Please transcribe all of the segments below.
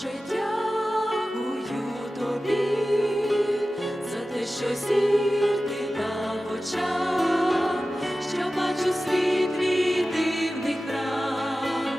життя бую тобі, за те, що сір ти на очах, що бачу світ дивний храм,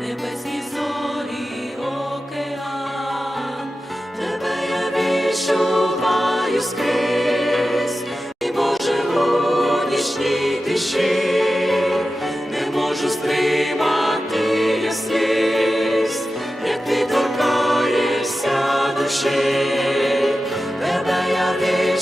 небесні зорі океан, тебе я відчуваю скрізь, і Боже, в тиші.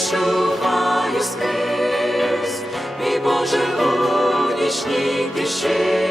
Відчуваю скрізь, і може у нічній тиші,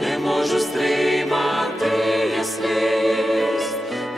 не можу стримати я сліз,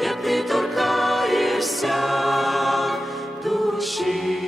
як ти торкаєшся душі.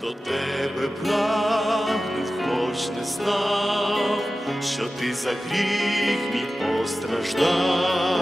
До тебе прагнув, хоч не знав, що ти за гріх мій постраждав,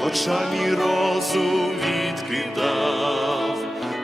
хоча мій розум відкидав,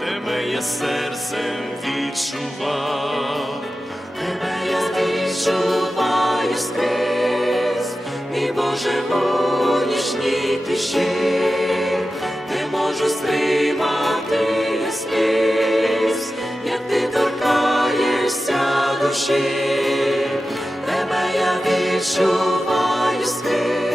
тебе я серцем відчував. Тебе я відчуваю скрізь, мій Боже, у нічній тиші,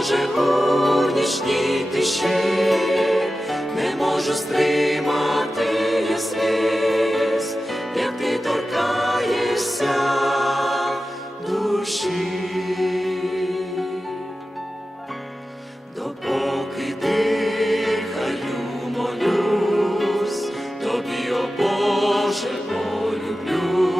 Боже, у нічній тиші,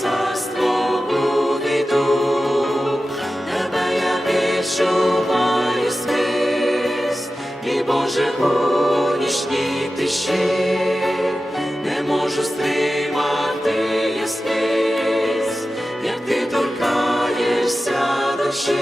царство увійду, тебе я відчуваю і Боже у тиші, не можу стримати я як ти торкаєшся душі,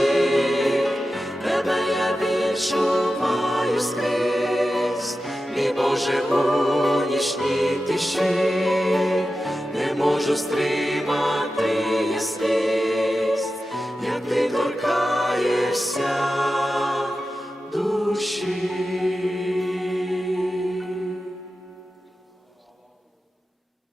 тебе я відчуваю скрізь, Боже у нічній тиші, можу стримати я сліз, як ти торкаєшся